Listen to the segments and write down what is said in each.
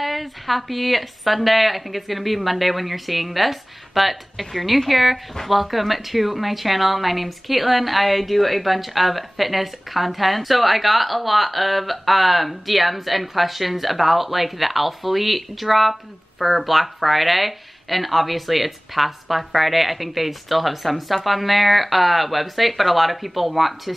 guys, happy Sunday. I think it's gonna be Monday when you're seeing this, but if you're new here, welcome to my channel. My name's Caitlyn. I do a bunch of fitness content. So I got a lot of um, DMs and questions about like the Alphalete drop for Black Friday and obviously it's past Black Friday. I think they still have some stuff on their uh, website, but a lot of people want to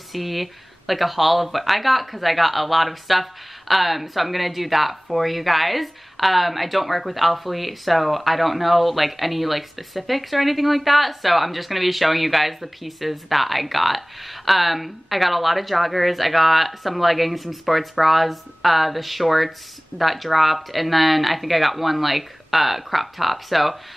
see like a haul of what I got because I got a lot of stuff. Um, so I'm gonna do that for you guys. Um, I don't work with Alphalete, so I don't know like any like specifics or anything like that. So I'm just gonna be showing you guys the pieces that I got. Um, I got a lot of joggers. I got some leggings, some sports bras, uh, the shorts that dropped, and then I think I got one like uh, crop top. So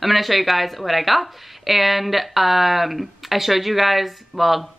I'm gonna show you guys what I got. And um, I showed you guys, well,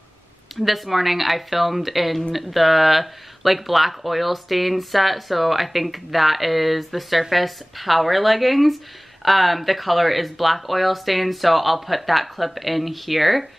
this morning I filmed in the like black oil stain set. So I think that is the Surface Power Leggings. Um, the color is black oil stain, so I'll put that clip in here.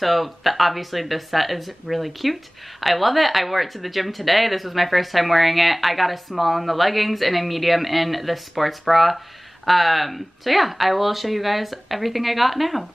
So the, obviously this set is really cute. I love it. I wore it to the gym today. This was my first time wearing it. I got a small in the leggings and a medium in the sports bra. Um, so yeah, I will show you guys everything I got now.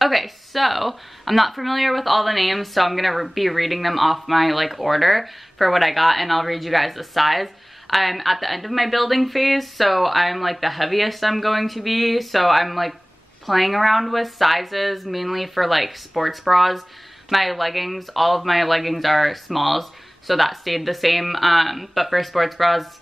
Okay, so I'm not familiar with all the names, so I'm gonna re be reading them off my like order for what I got and I'll read you guys the size. I'm at the end of my building phase, so I'm like the heaviest I'm going to be. So I'm like playing around with sizes, mainly for like sports bras. My leggings, all of my leggings are smalls, so that stayed the same. Um, but for sports bras,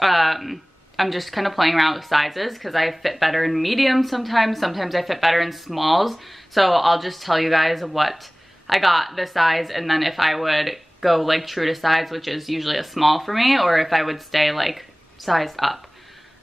um, I'm just kind of playing around with sizes because I fit better in medium sometimes. Sometimes I fit better in smalls. So I'll just tell you guys what I got the size and then if I would go like true to size, which is usually a small for me, or if I would stay like sized up.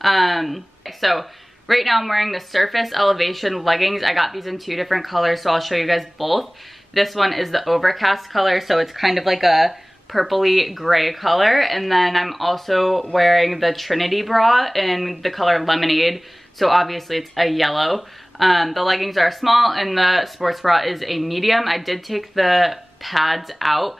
Um, so Right now I'm wearing the Surface Elevation leggings. I got these in two different colors, so I'll show you guys both. This one is the overcast color, so it's kind of like a purpley gray color. And then I'm also wearing the Trinity bra in the color Lemonade. So obviously it's a yellow. Um, the leggings are small and the sports bra is a medium. I did take the pads out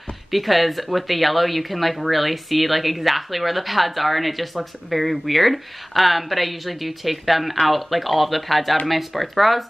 because with the yellow you can like really see like exactly where the pads are and it just looks very weird. Um, but I usually do take them out like all of the pads out of my sports bras.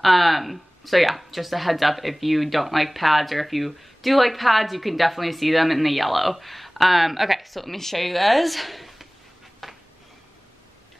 Um, so yeah just a heads up if you don't like pads or if you do like pads you can definitely see them in the yellow. Um, okay so let me show you guys.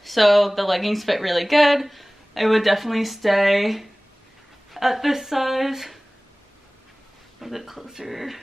So the leggings fit really good. I would definitely stay at this size a bit closer.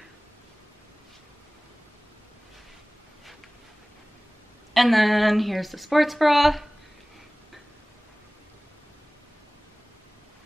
And then here's the sports bra.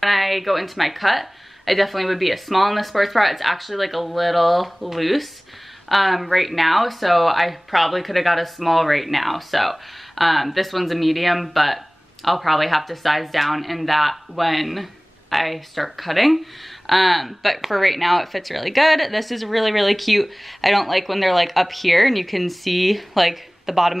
When I go into my cut, I definitely would be a small in the sports bra. It's actually like a little loose um, right now, so I probably could have got a small right now. So um, this one's a medium, but I'll probably have to size down in that when I start cutting. Um, but for right now, it fits really good. This is really, really cute. I don't like when they're like up here and you can see like the bottom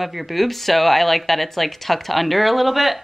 of your boobs. So I like that it's like tucked under a little bit.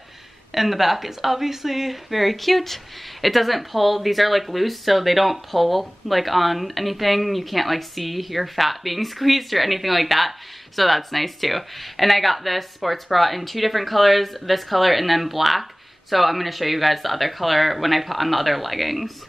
And the back is obviously very cute. It doesn't pull, these are like loose, so they don't pull like on anything. You can't like see your fat being squeezed or anything like that. So that's nice too. And I got this sports bra in two different colors, this color and then black. So I'm gonna show you guys the other color when I put on the other leggings.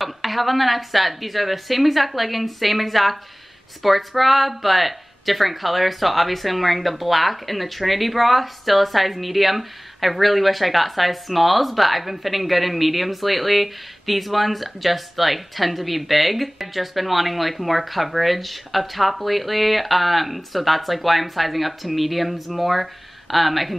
Um, I have on the next set, these are the same exact leggings, same exact sports bra, but different colors. So obviously I'm wearing the black and the Trinity bra, still a size medium. I really wish I got size smalls, but I've been fitting good in mediums lately. These ones just like tend to be big. I've just been wanting like more coverage up top lately. Um, so that's like why I'm sizing up to mediums more. Um, I can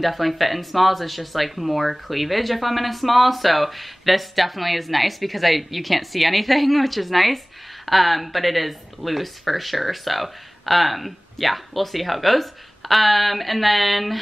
definitely fit in smalls. It's just like more cleavage if I'm in a small. So this definitely is nice because I you can't see anything, which is nice. Um, but it is loose for sure. So um, yeah, we'll see how it goes. Um, and then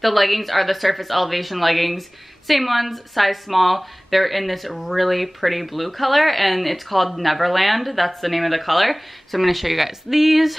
the leggings are the Surface Elevation leggings. Same ones, size small. They're in this really pretty blue color and it's called Neverland. That's the name of the color. So I'm gonna show you guys these.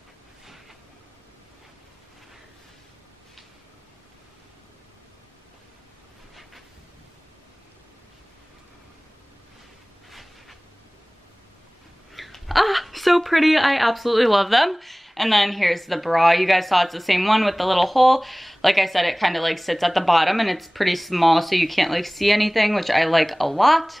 Ah, so I absolutely love them. And then here's the bra. You guys saw it's the same one with the little hole. Like I said, it kind of like sits at the bottom and it's pretty small so you can't like see anything, which I like a lot.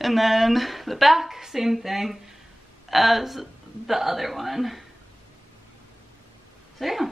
And then the back, same thing as the other one. So yeah,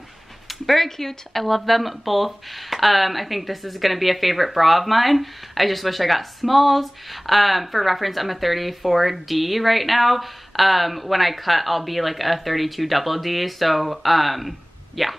very cute. I love them both. Um, I think this is gonna be a favorite bra of mine. I just wish I got smalls. Um, for reference, I'm a 34D right now. Um, when I cut, I'll be like a 32 double D. So um, yeah,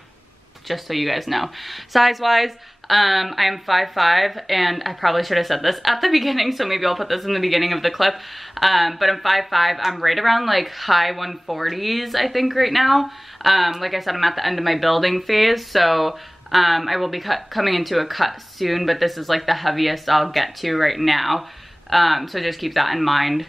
just so you guys know. Size-wise, um, I'm 5'5", and I probably should have said this at the beginning, so maybe I'll put this in the beginning of the clip. Um, but I'm 5'5", I'm right around like high 140s, I think, right now. Um, like I said, I'm at the end of my building phase, so um, I will be coming into a cut soon, but this is like the heaviest I'll get to right now. Um, so just keep that in mind.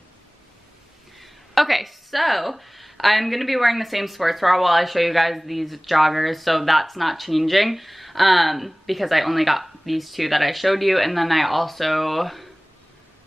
Okay, so I'm gonna be wearing the same sports bra while I show you guys these joggers, so that's not changing um, because I only got these two that I showed you, and then I also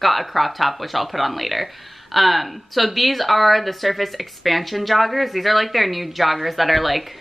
got a crop top, which I'll put on later. Um, so these are the Surface Expansion joggers. These are like their new joggers that are like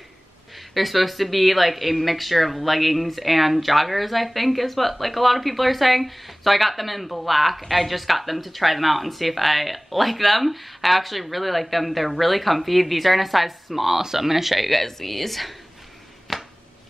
they're supposed to be like a mixture of leggings and joggers, I think is what like a lot of people are saying. So I got them in black. I just got them to try them out and see if I like them. I actually really like them. They're really comfy. These are in a size small, so I'm gonna show you guys these.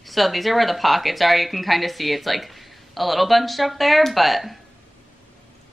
So these are where the pockets are. You can kind of see it's like a little bunched up there, but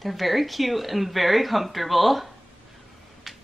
they're very cute and very comfortable.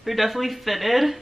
They're definitely fitted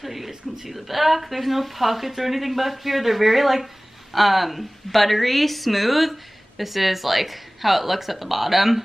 so you guys can see the back. There's no pockets or anything back here. They're very like um, buttery, smooth. This is like how it looks at the bottom.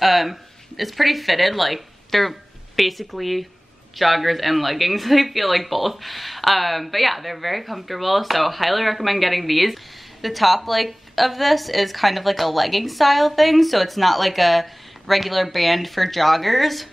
Um, it's pretty fitted, like they're basically joggers and leggings. I feel like both. Um, but yeah, they're very comfortable, so highly recommend getting these. The top like of this is kind of like a legging style thing, so it's not like a regular band for joggers,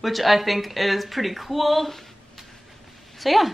which I think is pretty cool. So yeah,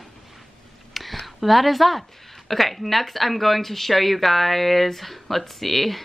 that is that. Okay, next I'm going to show you guys, let's see.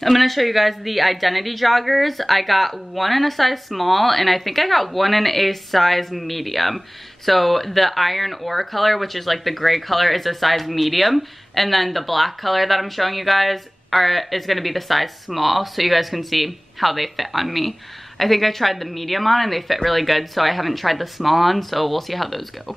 I'm gonna show you guys the Identity joggers. I got one in a size small and I think I got one in a size medium. So the iron ore color, which is like the gray color, is a size medium. And then the black color that I'm showing you guys are is gonna be the size small so you guys can see how they fit on me. I think I tried the medium on and they fit really good, so I haven't tried the small on, so we'll see how those go.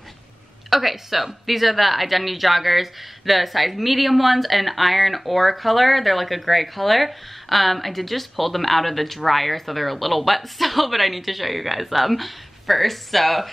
Okay, so these are the Identity joggers, the size medium ones, an iron ore color. They're like a gray color. Um, I did just pull them out of the dryer, so they're a little wet still, but I need to show you guys them first. So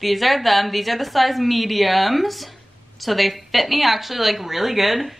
these are them. These are the size mediums. So they fit me actually like really good.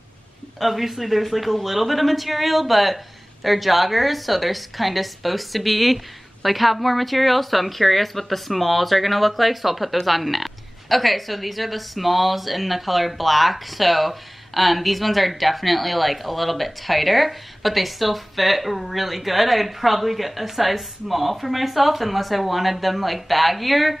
Obviously there's like a little bit of material, but they're joggers, so they're kind of supposed to be like have more material. So I'm curious what the smalls are gonna look like, so I'll put those on now. Okay, so these are the smalls in the color black. So um, these ones are definitely like a little bit tighter, but they still fit really good. I'd probably get a size small for myself unless I wanted them like baggier,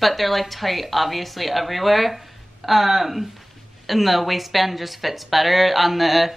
but they're like tight obviously everywhere. Um, and the waistband just fits better. On the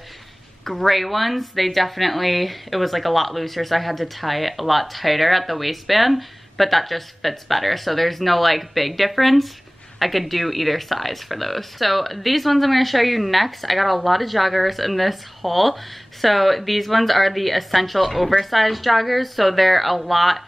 gray ones, they definitely, it was like a lot looser, so I had to tie it a lot tighter at the waistband, but that just fits better. So there's no like big difference. I could do either size for those. So these ones I'm gonna show you next. I got a lot of joggers in this haul. So these ones are the essential oversized joggers. So they're a lot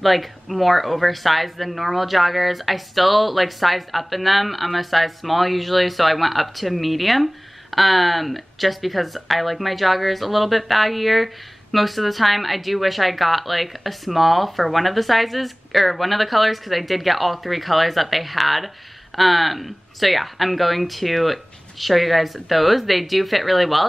like more oversized than normal joggers. I still like sized up in them. I'm a size small usually, so I went up to medium um, just because I like my joggers a little bit baggier most of the time. I do wish I got like a small for one of the sizes or one of the colors because I did get all three colors that they had. Um, so yeah, I'm going to show you guys those. They do fit really well.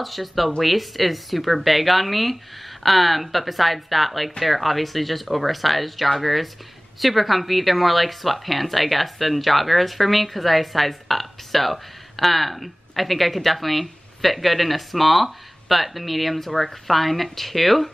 It's just the waist is super big on me. Um, but besides that, like they're obviously just oversized joggers. Super comfy. They're more like sweatpants, I guess, than joggers for me because I sized up. So um, I think I could definitely fit good in a small, but the mediums work fine too.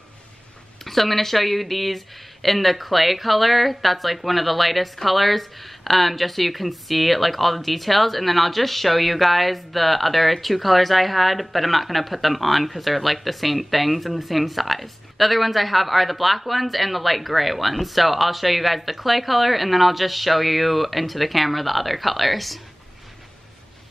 So I'm gonna show you these in the clay color. That's like one of the lightest colors, um, just so you can see like all the details. And then I'll just show you guys the other two colors I had, but I'm not gonna put them on because they're like the same things and the same size. The other ones I have are the black ones and the light gray ones. So I'll show you guys the clay color and then I'll just show you into the camera the other colors.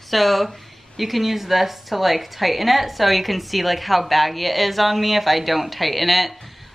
So you can use this to like tighten it so you can see like how baggy it is on me if I don't tighten it.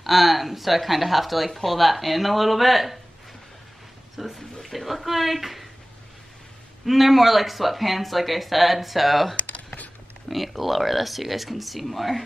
Um, so I kind of have to like pull that in a little bit. So this is what they look like. And they're more like sweatpants like I said, so let me lower this so you guys can see more.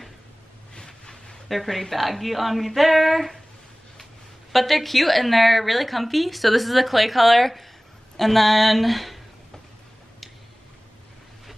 They're pretty baggy on me there. But they're cute and they're really comfy. So this is a clay color. And then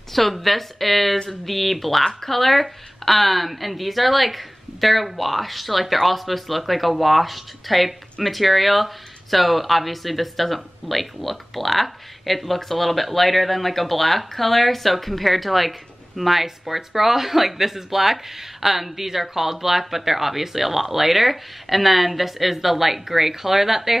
so this is the black color. Um, and these are like, they're washed. Like they're all supposed to look like a washed type material. So obviously this doesn't like look black. It looks a little bit lighter than like a black color. So compared to like my sports bra, like this is black. Um, these are called black, but they're obviously a lot lighter. And then this is the light gray color that they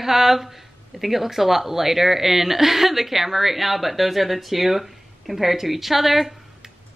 have. I think it looks a lot lighter in the camera right now, but those are the two compared to each other.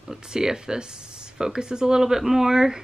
Let's see if this focuses a little bit more.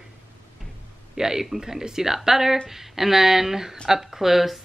Yeah, you can kind of see that better. And then up close,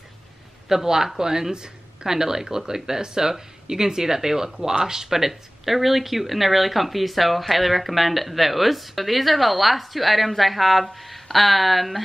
the black ones kind of like look like this. So you can see that they look washed, but it's they're really cute and they're really comfy, so highly recommend those. So these are the last two items I have. Um,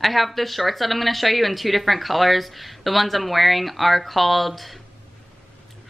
I have the shorts that I'm gonna show you in two different colors. The ones I'm wearing are called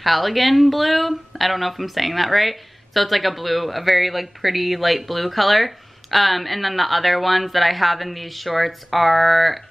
Halligan blue. I don't know if I'm saying that right. So it's like a blue, a very like pretty light blue color. Um, and then the other ones that I have in these shorts are,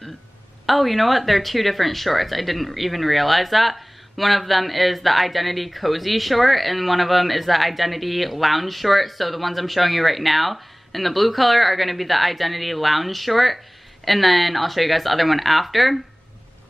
oh, you know what? They're two different shorts. I didn't even realize that. One of them is the Identity Cozy short and one of them is the Identity Lounge short. So the ones I'm showing you right now in the blue color are gonna be the Identity Lounge short. And then I'll show you guys the other one after.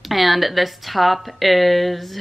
And this top is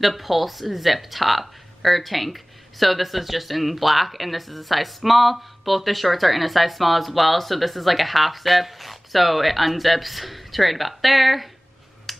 the Pulse Zip top or tank. So this is just in black and this is a size small. Both the shorts are in a size small as well. So this is like a half zip. So it unzips to right about there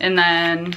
and then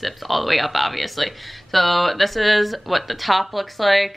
zips all the way up obviously. So this is what the top looks like.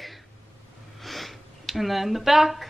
And then the back.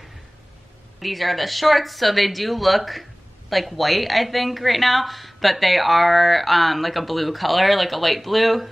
These are the shorts. So they do look like white I think right now, but they are um, like a blue color, like a light blue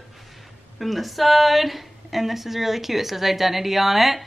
from the side. And this is really cute. It says identity on it.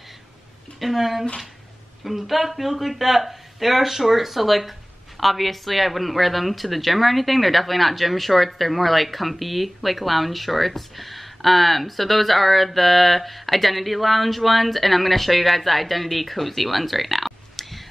And then from the back, they look like that. They are short, so like, obviously I wouldn't wear them to the gym or anything. They're definitely not gym shorts. They're more like comfy, like lounge shorts. Um, so those are the Identity Lounge ones, and I'm gonna show you guys the Identity Cozy ones right now.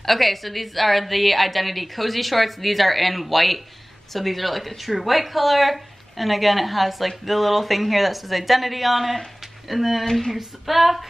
Okay, so these are the Identity Cozy shorts. These are in white, so these are like a true white color. And again, it has like the little thing here that says identity on it. And then here's the back.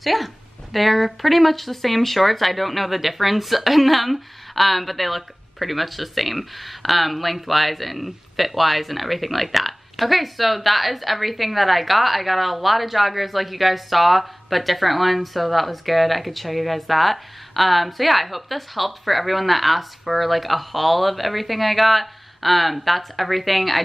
So yeah, they're pretty much the same shorts. I don't know the difference in them, um, but they look pretty much the same um, lengthwise and fit-wise and everything like that. Okay, so that is everything that I got. I got a lot of joggers like you guys saw, but different ones, so that was good. I could show you guys that. Um, so yeah, I hope this helped for everyone that asked for like a haul of everything I got. Um, that's everything. I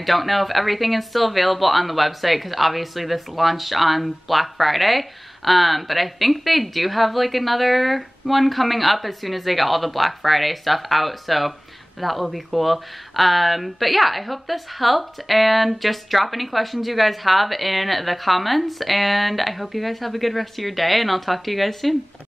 don't know if everything is still available on the website because obviously this launched on Black Friday. Um, but I think they do have like another one coming up as soon as they get all the Black Friday stuff out. So that will be cool. Um, but yeah, I hope this helped and just drop any questions you guys have in the comments and I hope you guys have a good rest of your day and I'll talk to you guys soon.